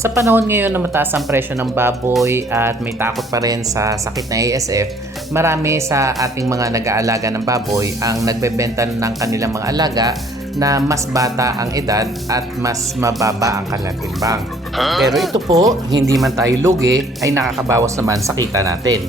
Sa panahon ngayon na mataas ang presyo ng baboy at may takot pa rin sa sakit na ASF, marami sa ating mga nag-aalaga ng baboy ang nagbebenta ng kanilang mga alaga na mas bata ang edad at mas mababa ang kanilang timbang. Pero ito po, hindi man tayo lugi, ay nakakabawas naman sa kita natin.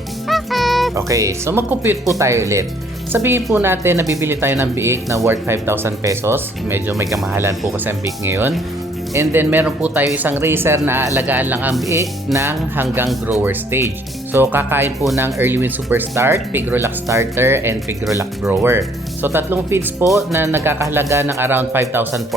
Okay, so mag-compute po tayo ulit. Sabihin po natin na bibili tayo ng biik na worth 5,000 pesos. Medyo may kamahalan po kasi ang biik ngayon. And then meron po tayo isang racer na alagaan lang ang biik ng hanggang grower stage. So kakain po ng Early Win Super Start, Pigrolac Starter, and Pigrolac Grower. So tatlong feeds po na nagkakahalaga ng around 5,400.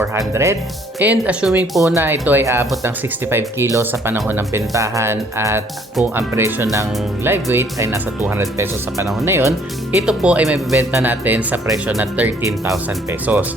And assuming po na ito ay aabot ng 65 kilos sa panahon ng bentahan at kung ang presyo ng live weight ay nasa 200 pesos sa panahon na yon, ito po ay mabibenta natin sa presyo na 13,000 pesos.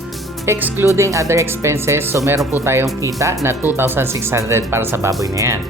Excluding other expenses, so meron po tayong kita na 2,600 para sa baboy na yan.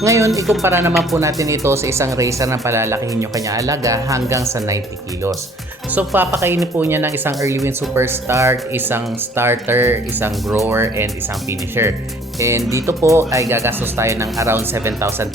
Ngayon, ikumpara naman po natin ito sa isang racer na palalakihin yung kanyang alaga hanggang sa 90 kilos. So, papakainin po niya ng isang early win super start, isang starter, isang grower, and isang finisher. And dito po ay gagastos tayo ng around 7,300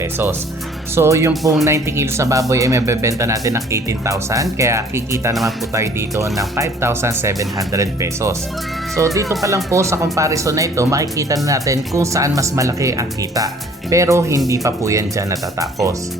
pesos. So, yung pong 90 kilos na baboy ay mabebenta natin ng 18,000. Kaya kikita naman po tayo dito ng 5,700 pesos. So, dito pa lang po sa comparison na ito, makikita na natin kung saan mas malaki ang kita. Pero hindi pa po yan dyan natatapos.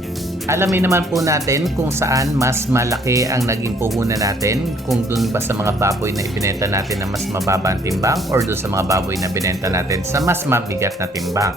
Alamin naman po natin kung saan mas malaki ang naging puhunan natin kung dun ba sa mga baboy na ibinenta natin na mas mababa ang timbang or dun sa mga baboy na binenta natin sa mas mabigat na timbang.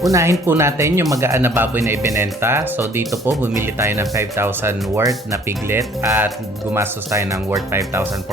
Unahin po natin yung magaan na baboy na ibinenta. So dito po bumili tayo ng 5,000 worth na piglet at gumastos tayo ng worth 5,400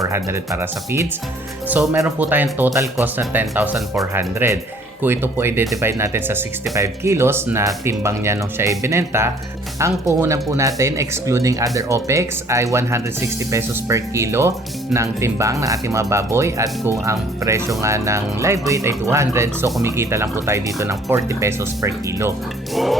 para sa feeds. So meron po tayong total cost na 10,400. Kung ito po i-divide natin sa 65 kilos na timbang niya nung siya ibinenta, ang puhunan po natin excluding other OPEX ay 160 pesos per kilo ng timbang ng ating mga baboy at kung ang presyo nga ng live weight ay 200 so kumikita lang po tayo dito ng 40 pesos per kilo.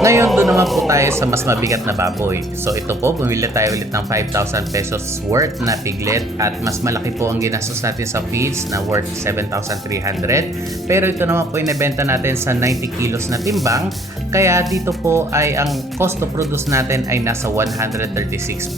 Ngayon doon naman po tayo sa mas mabigat na baboy. So ito po bumili tayo ulit ng 5,000 pesos worth na piglet at mas malaki po ang ginastos natin sa feeds na worth 7,300 pero ito naman po inibenta natin sa 90 kilos na timbang kaya dito po ay ang cost to produce natin ay nasa 136.66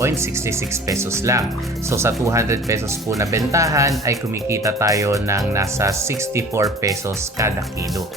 pesos lang. So sa 200 pesos po na bentahan ay kumikita tayo ng nasa 64 pesos kada kilo.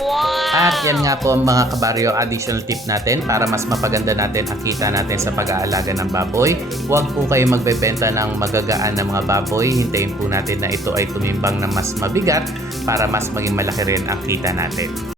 At yan nga po ang mga kabaryo additional tip natin para mas mapaganda natin ang kita natin sa pag-aalaga ng baboy. Huwag po kayo magbebenta ng magagaan na mga baboy. Hintayin po natin na ito ay tumimbang na mas mabigat para mas maging malaki rin ang kita natin. Excel.